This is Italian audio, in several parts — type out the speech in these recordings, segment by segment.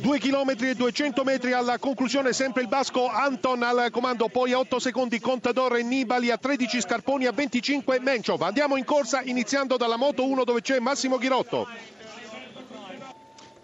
2 km e 200 metri alla conclusione, sempre il basco Anton al comando, poi a 8 secondi Contador e Nibali, a 13 Scarponi, a 25 Menchov. Andiamo in corsa iniziando dalla Moto 1 dove c'è Massimo Ghirotto.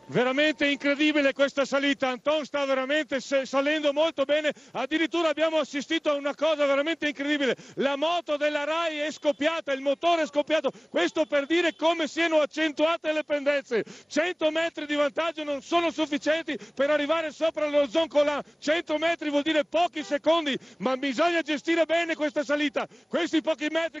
Veramente incredibile questa salita, Anton sta veramente salendo molto bene, addirittura abbiamo assistito a una cosa veramente incredibile, la moto della RAI è scoppiata, il motore è scoppiato, questo per dire come siano accentuate le pendenze, 100 metri di vantaggio non sono sufficienti per arrivare sopra lo zoncola, 100 metri vuol dire pochi secondi, ma bisogna gestire bene questa salita, questi pochi metri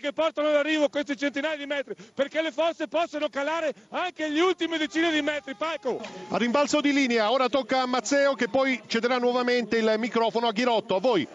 che portano all'arrivo, questi centinaia di metri, perché le fosse possono calare anche gli ultimi decine di metri, Paco. A rimbalzo di linea, ora tocca a Mazzeo che poi cederà nuovamente il microfono a Ghirotto. A voi.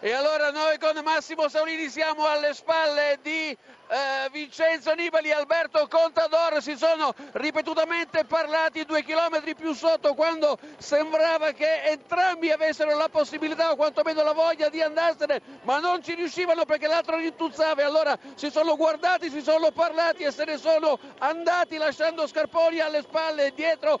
E allora noi con Massimo Saulini siamo alle spalle di eh, Vincenzo Nibali e Alberto Contador si sono ripetutamente parlati due chilometri più sotto quando sembrava che entrambi avessero la possibilità o quantomeno la voglia di andarsene ma non ci riuscivano perché l'altro rintuzzava e allora si sono guardati, si sono parlati e se ne sono andati lasciando Scarponi alle spalle dietro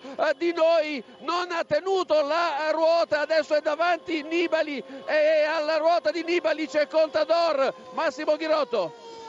eh, di noi. Non ha tenuto la ruota adesso è davanti Nibali e alla ruota di Nibali c'è Contador. Massimo Ghirotto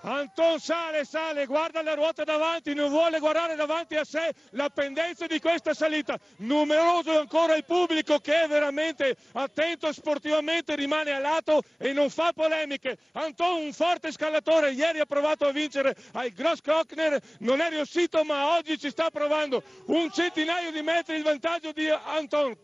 Anton sale, sale, guarda la ruota davanti, non vuole guardare davanti a sé la pendenza di questa salita. Numeroso è ancora il pubblico che è veramente attento sportivamente, rimane a lato e non fa polemiche. Anton un forte scalatore, ieri ha provato a vincere ai Gross Krockner, non è riuscito ma oggi ci sta provando. Un centinaio di metri il vantaggio di Anton.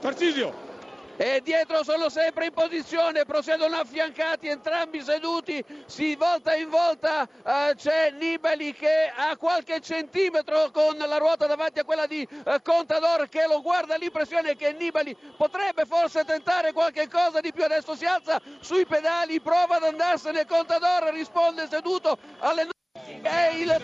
Tarcisio e dietro sono sempre in posizione, procedono affiancati, entrambi seduti, si volta in volta, eh, c'è Nibali che ha qualche centimetro con la ruota davanti a quella di eh, Contador che lo guarda, l'impressione che Nibali potrebbe forse tentare qualche cosa di più, adesso si alza sui pedali, prova ad andarsene, Contador risponde seduto alle è il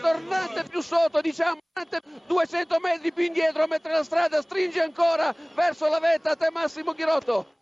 tornante più sotto, diciamo 200 metri più indietro mentre la strada stringe ancora verso la vetta a te Massimo Chirotto.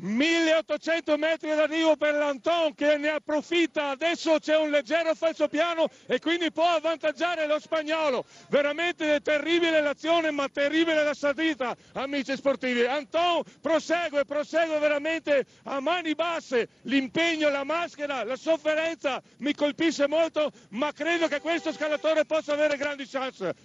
1800 metri d'arrivo per l'Anton che ne approfitta, adesso c'è un leggero falso piano e quindi può avvantaggiare lo spagnolo. Veramente terribile l'azione ma terribile la salita, amici sportivi. Anton prosegue, prosegue veramente a mani basse, l'impegno, la maschera, la sofferenza mi colpisce molto ma credo che questo scalatore possa avere grandi chance.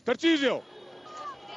Tarcisio.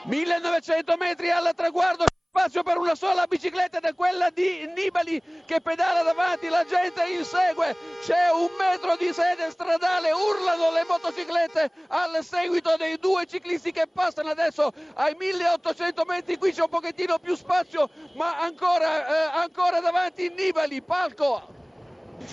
1900 metri al traguardo spazio per una sola bicicletta ed è quella di Nibali che pedala davanti, la gente insegue, c'è un metro di sede stradale, urlano le motociclette al seguito dei due ciclisti che passano adesso ai 1800 metri, qui c'è un pochettino più spazio ma ancora, eh, ancora davanti Nibali, palco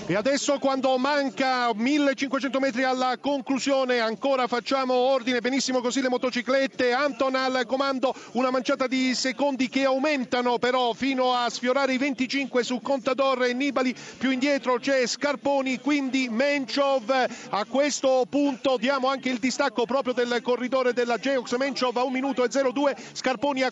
e adesso quando manca 1500 metri alla conclusione ancora facciamo ordine, benissimo così le motociclette, Anton al comando, una manciata di secondi che aumentano però fino a sfiorare i 25 su Contador e Nibali, più indietro c'è Scarponi, quindi Menchov, a questo punto diamo anche il distacco proprio del corridore della Geox, Menchov a 1 minuto e 02, Scarponi a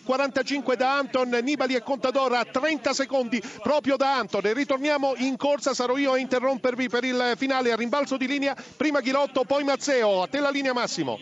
45 da Anton, Nibali e Contador a 30 secondi proprio da Anton, ritorniamo in corsa, sarò io io a interrompervi per il finale a rimbalzo di linea. Prima Ghirotto, poi Mazzeo. A te la linea Massimo.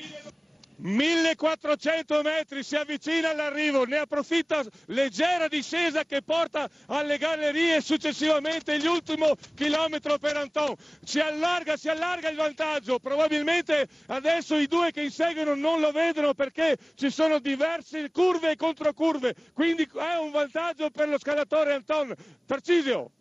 1400 metri, si avvicina all'arrivo, ne approfitta leggera discesa che porta alle gallerie successivamente l'ultimo chilometro per Anton. Si allarga, si allarga il vantaggio, probabilmente adesso i due che inseguono non lo vedono perché ci sono diverse curve e controcurve, quindi è un vantaggio per lo scalatore Anton. Tarcisio.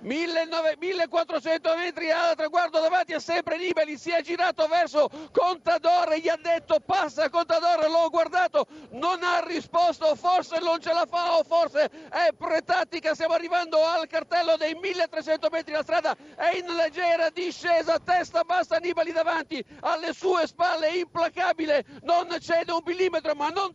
1400 metri al traguardo davanti a sempre Nibali si è girato verso Contador gli ha detto passa Contador l'ho guardato non ha risposto forse non ce la fa o forse è pretattica stiamo arrivando al cartello dei 1300 metri la strada è in leggera discesa testa bassa Nibali davanti alle sue spalle implacabile non cede un millimetro ma non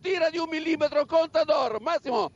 tira di un millimetro Contador Massimo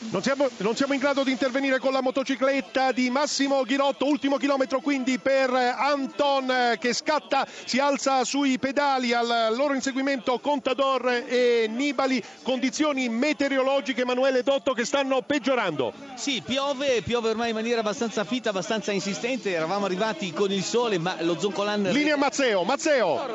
Non siamo, non siamo, in grado di intervenire con la motocicletta di Massimo Ghirotto, ultimo chilometro quindi per Anton che scatta, si alza sui pedali al loro inseguimento Contador e Nibali, condizioni meteorologiche Emanuele Dotto che stanno peggiorando. Sì, piove, piove ormai in maniera abbastanza fitta, abbastanza insistente, eravamo arrivati con il sole ma lo Zoncolan... Linea Mazzeo, Mazzeo!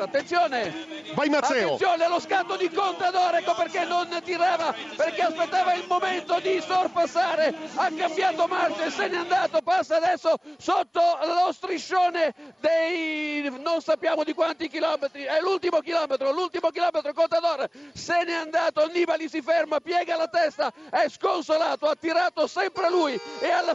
Attenzione! Vai Mazzeo! Attenzione allo scatto di Contador, ecco perché non tirava, perché aspettava il momento di sorpassare, ha cambiato marcia e se n'è andato, passa adesso sotto lo striscione dei non sappiamo di quanti chilometri, è l'ultimo chilometro, l'ultimo chilometro Contador se n'è andato, Nibali si ferma, piega la testa, è sconsolato, ha tirato sempre lui e alla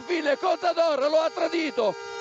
fine Contador lo ha tradito.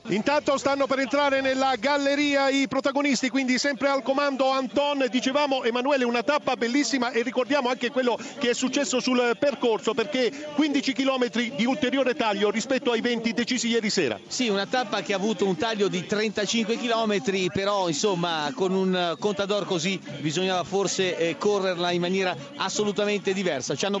Intanto stanno per entrare nella galleria i protagonisti, quindi sempre al comando Anton. Dicevamo Emanuele una tappa bellissima e ricordiamo anche quello che è successo sul percorso perché 15 km di ulteriore taglio rispetto ai 20 decisi ieri sera. Sì, una tappa che ha avuto un taglio di 35 km, però insomma con un contador così bisognava forse eh, correrla in maniera assolutamente diversa. Ci hanno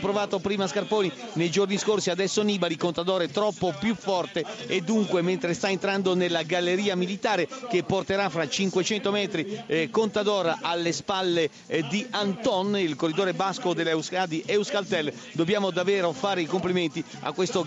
provato prima Scarponi nei giorni scorsi, adesso Nibali, contador è troppo più forte e dunque mentre sta entrando entrando nella galleria militare che porterà fra 500 metri eh, Contador alle spalle eh, di Anton, il corridore basco dell'Euskadi Euskaltel. Dobbiamo davvero fare i complimenti a questo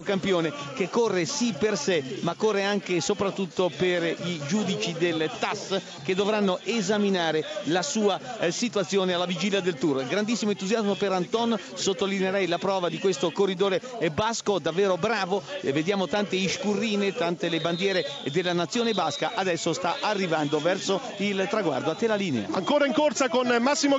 grande campione che corre sì per sé ma corre anche e soprattutto per i giudici del TAS che dovranno esaminare la sua eh, situazione alla vigilia del tour. Grandissimo entusiasmo per Anton sottolineerei la prova di questo corridore eh, basco davvero bravo. E vediamo tante iscurrine tante le bandiere della nazione basca. Adesso sta arrivando verso il traguardo a te la linea. Ancora in corsa con Massimo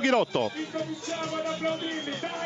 Ghirotto.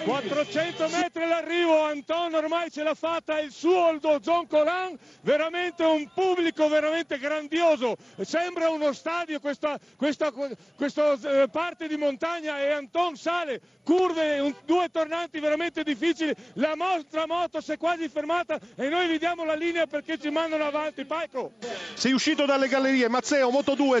400 metri l'arrivo Anton ormai ce l'ha fatta il suo Aldo Zoncolan, veramente un pubblico veramente grandioso, sembra uno stadio questa, questa, questa eh, parte di montagna e Anton sale, curve, un, due tornanti veramente difficili, la nostra moto si è quasi fermata e noi vediamo la linea perché ci mandano avanti, Paico. Sei uscito dalle gallerie, Mazzeo, Moto 2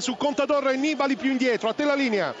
su Contador e Nibali più indietro, a te la linea.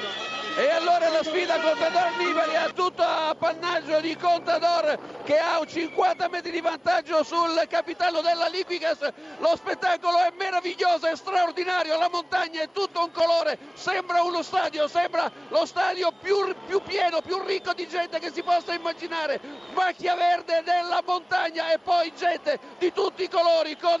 E allora la sfida Contador Nibali ha tutto appannaggio di Contador che ha un 50 metri di vantaggio sul capitello della Liquigas. Lo spettacolo è meraviglioso, è straordinario, la montagna è tutto un colore, sembra uno stadio, sembra lo stadio più, più pieno, più ricco di gente che si possa immaginare. Macchia verde della montagna e poi gente di tutti i colori con,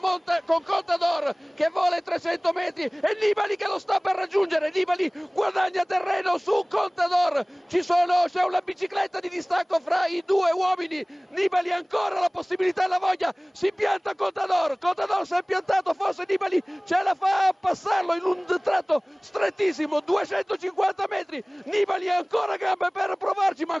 Monta, con Contador che vola 300 metri e Nibali che lo sta per raggiungere. Nibali guadagna terreno su Contador ci sono, c'è una bicicletta di distacco fra i due uomini Nibali ancora la possibilità e la voglia si pianta Contador Contador si è piantato forse Nibali ce la fa a passarlo in un tratto strettissimo 250 metri Nibali ancora gambe per provarci ma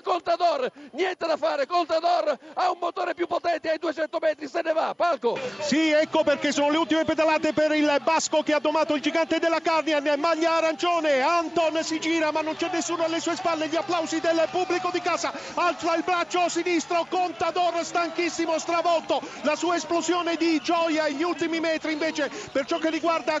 Contador niente da fare Contador ha un motore più potente ai 200 metri se ne va Palco. Sì ecco perché sono le ultime pedalate per il Basco che ha domato il gigante della Carnian maglia arancione Anton si gira ma non c'è nessuno alle sue spalle, gli applausi del pubblico di casa, alza il braccio sinistro, Contador stanchissimo, stravolto, la sua esplosione di gioia gli ultimi metri invece per ciò che riguarda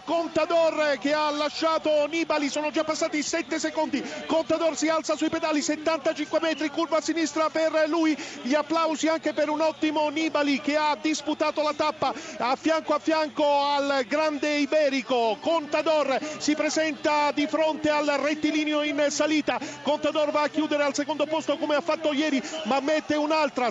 Contador che ha lasciato Nibali, sono già passati 7 secondi, Contador si alza sui pedali, 75 metri, curva a sinistra per lui, gli applausi anche per un ottimo Nibali che ha disputato la tappa a fianco a fianco al grande iberico, Contador si presenta di fronte al rettilineo in salita. Contador va a chiudere al secondo posto come ha fatto ieri, ma mette un'altra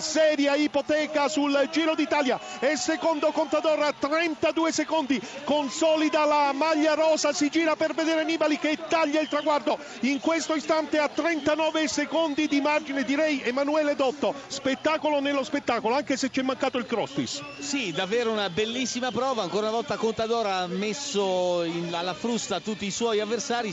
seria ipoteca sul Giro d'Italia. E secondo Contador a 32 secondi, consolida la maglia rosa, si gira per vedere Nibali che taglia il traguardo. In questo istante a 39 secondi di margine direi Emanuele Dotto. Spettacolo nello spettacolo, anche se ci è mancato il crostis. Sì, davvero una bellissima prova. Ancora una volta Contador ha messo in, alla frusta tutti i suoi avversari.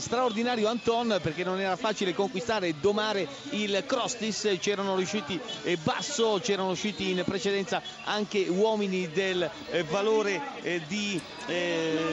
Straordinario Anton perché non era facile conquistare e domare il Crostis, c'erano riusciti eh, Basso, c'erano riusciti in precedenza anche uomini del eh, valore eh, di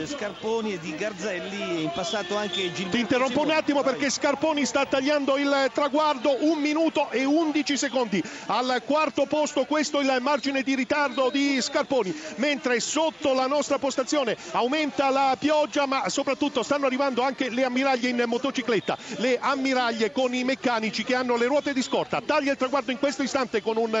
Scarponi e di Garzelli, in passato anche Gilberto. Ti interrompo un attimo perché Scarponi sta tagliando il traguardo, un minuto e 11 secondi al quarto posto, questo il margine di ritardo ritardo di Scarponi, mentre sotto la nostra postazione aumenta la pioggia, ma soprattutto stanno arrivando anche le ammiraglie in motocicletta, le ammiraglie con i meccanici che hanno le ruote di scorta. Taglia il traguardo in questo istante con un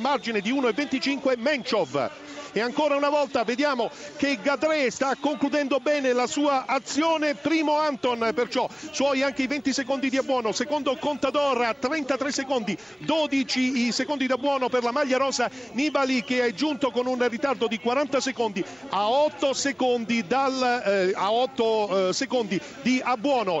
margine di 1,25 Menchov. E ancora una volta vediamo che Gadre sta concludendo bene la sua azione. Primo Anton, perciò suoi anche i 20 secondi di Abuono. Secondo Contador a 33 secondi, 12 i secondi da buono per la maglia rosa. Nibali che è giunto con un ritardo di 40 secondi a 8 secondi, dal, eh, a 8, eh, secondi di Abuono.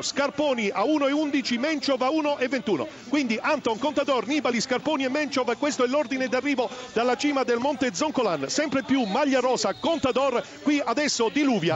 Scarponi a 1,11, Menciov a 1,21. Quindi Anton, Contador, Nibali, Scarponi e Menciov, questo è l'ordine d'arrivo dalla cima del Monte Zoncolan. Sempre più maglia rosa, Contador, qui adesso diluvia.